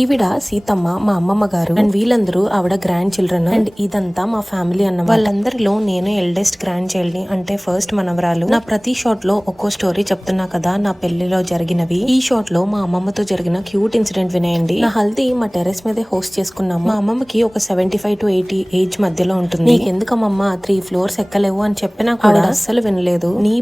ఈవిడ సీతమ్మ మా అమ్మమ్మ గారు అండ్ వీళ్ళందరూ ఆవిడ గ్రాండ్ చిల్డ్రన్ అండ్ ఇదంతా మా ఫ్యామిలీ అన్న వాళ్ళందరిలో నేను ఎల్డెస్ట్ గ్రాండ్ చైల్డ్ని అంటే ఫస్ట్ మనవరాలు. నా ప్రతి షాట్లో ఒక్కో స్టోరీ చెప్తున్నా కదా నా పెళ్ళిలో జరిగినవి. ఈ షాట్లో మా అమ్మమ్మతో జరిగిన క్యూట్ ఇన్సిడెంట్ వినేయండి. నా హల్దీ మా టెరెస్ మీదే హోస్ట్ చేసుకున్నాము. మా అమ్మమ్మకి ఒక seventy five to eighty age మధ్యలో ఉంటుంది. నీకెందుకమ్మమ్మ త్రీ ఫ్లోర్స్ ఎక్కలేవు అని చెప్పినా కూడా అస్సలు వినలేదు. నీ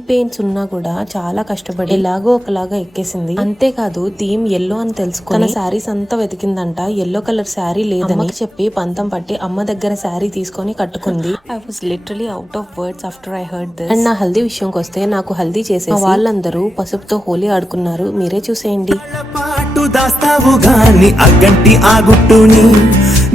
పెయిన్స్ ఉన్నా కూడా చాలా కష్టపడి ఎలాగో ఒకలాగా ఎక్కేసింది. అంతేకాదు థీమ్ ఎల్లో అని తెలుసుకుని తన శారీస్ అంతా వెతికిందంట. ఎల్లో కలర్ శారీ లేదని చెప్పి పంతం పట్టి అమ్మ దగ్గర శారీ తీసుకొని కట్టుకుంది. I was literally out of words after I heard this and నా హల్దీ విషయంకి వస్తే నాకు హల్దీ చేసే వాళ్ళందరూ పసుపుతో హోలీ ఆడుకున్నారు. మీరే చూసేయండి. పాటు దాస్తావు గాని అగ్గంటి ఆ గుట్టుని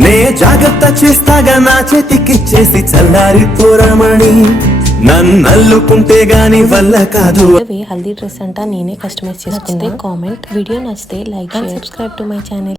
నే జాగ్రత్త చేస్తాగా నా చేతికిచ్చేసి చల్లారి పోరమణి. నన్నల్లుకుంటే గాని వల్ల కాదు. హల్దీ డ్రెస్ అంటా నేనే కస్టమైజ్ చేసుకుంది? కామెంట్ వీడియో నచ్చితే like and subscribe to my channel